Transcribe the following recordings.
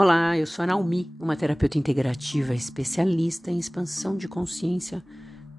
Olá, eu sou a Naomi, uma terapeuta integrativa especialista em expansão de consciência.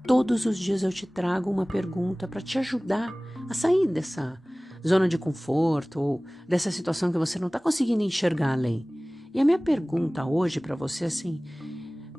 Todos os dias eu te trago uma pergunta para te ajudar a sair dessa zona de conforto ou dessa situação que você não está conseguindo enxergar além. E a minha pergunta hoje para você é assim: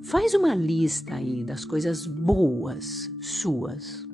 faz uma lista aí das coisas boas suas.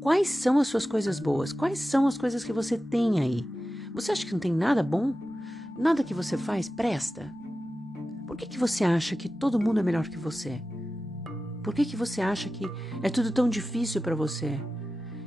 Quais são as suas coisas boas? Quais são as coisas que você tem aí? Você acha que não tem nada bom? Nada que você faz presta? Por que, que você acha que todo mundo é melhor que você? Por que, que você acha que é tudo tão difícil para você?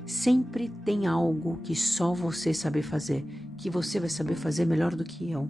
Sempre tem algo que só você sabe fazer, que você vai saber fazer melhor do que eu,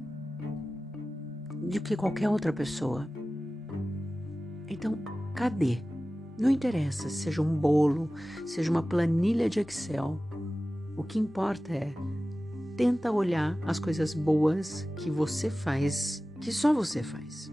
do que qualquer outra pessoa. Então, cadê? Não interessa, seja um bolo, seja uma planilha de Excel. O que importa é tenta olhar as coisas boas que você faz que só você faz.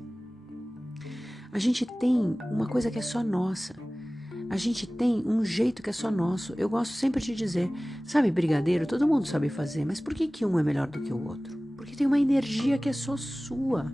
A gente tem uma coisa que é só nossa. A gente tem um jeito que é só nosso. Eu gosto sempre de dizer, sabe, brigadeiro, todo mundo sabe fazer, mas por que, que um é melhor do que o outro? Porque tem uma energia que é só sua.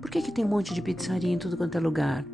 Por que, que tem um monte de pizzaria em tudo quanto é lugar?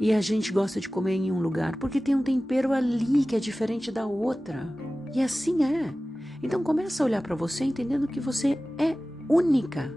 E a gente gosta de comer em um lugar? Porque tem um tempero ali que é diferente da outra. E assim é. Então começa a olhar para você entendendo que você é única.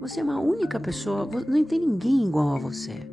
Você é uma única pessoa, não tem ninguém igual a você.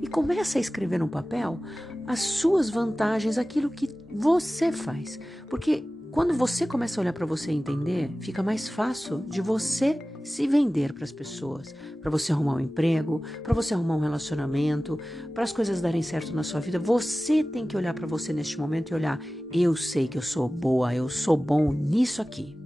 E começa a escrever no papel as suas vantagens, aquilo que você faz. Porque quando você começa a olhar para você e entender, fica mais fácil de você se vender para as pessoas, para você arrumar um emprego, para você arrumar um relacionamento, para as coisas darem certo na sua vida. Você tem que olhar para você neste momento e olhar: eu sei que eu sou boa, eu sou bom nisso aqui.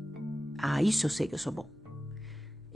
Ah, isso eu sei que eu sou bom.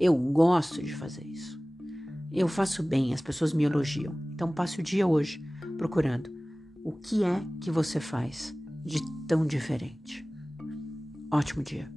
Eu gosto de fazer isso. Eu faço bem, as pessoas me elogiam. Então passe o dia hoje procurando o que é que você faz de tão diferente. Ótimo dia.